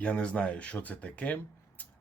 Я не знаю, що це таке.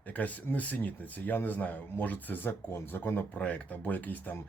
Якась несенітниця. Я не знаю, може це закон, законопроект або якийсь там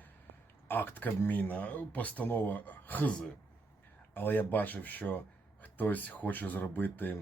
акт Кабміна, постанова хз. Але я бачив, що хтось хоче зробити,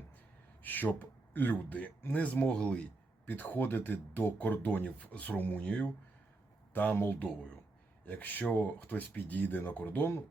щоб люди не змогли підходити до кордонів з Румунією та Молдовою. Якщо хтось підійде на кордон,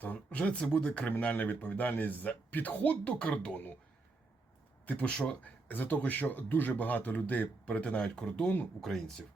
то вже це буде кримінальна відповідальність за підход до кордону. Типу, що за того, що дуже багато людей перетинають кордон українців,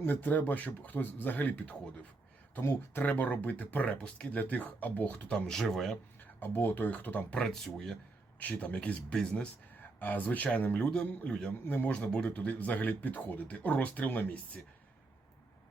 не треба, щоб хтось взагалі підходив. Тому треба робити перепустки для тих, або хто там живе, або той, хто там працює, чи там якийсь бізнес. А звичайним людям, людям не можна буде туди взагалі підходити. Розстріл на місці.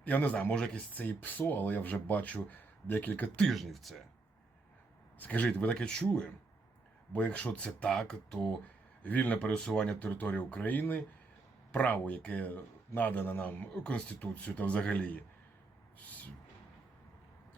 Я не знаю, може якесь це і псо, але я вже бачу декілька тижнів це. Скажіть, ви таке чули? Бо якщо це так, то вільне пересування території України, право, яке надано нам Конституцією та взагалі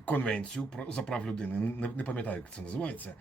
Конвенцію за прав людини, не, не пам'ятаю, як це називається,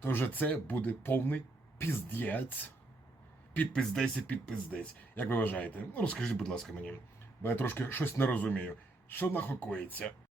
то вже це буде повний піздець. Підпиздець і підпиздець. Як ви вважаєте? Ну, розкажіть, будь ласка, мені, бо я трошки щось не розумію. Що нахуй коїться?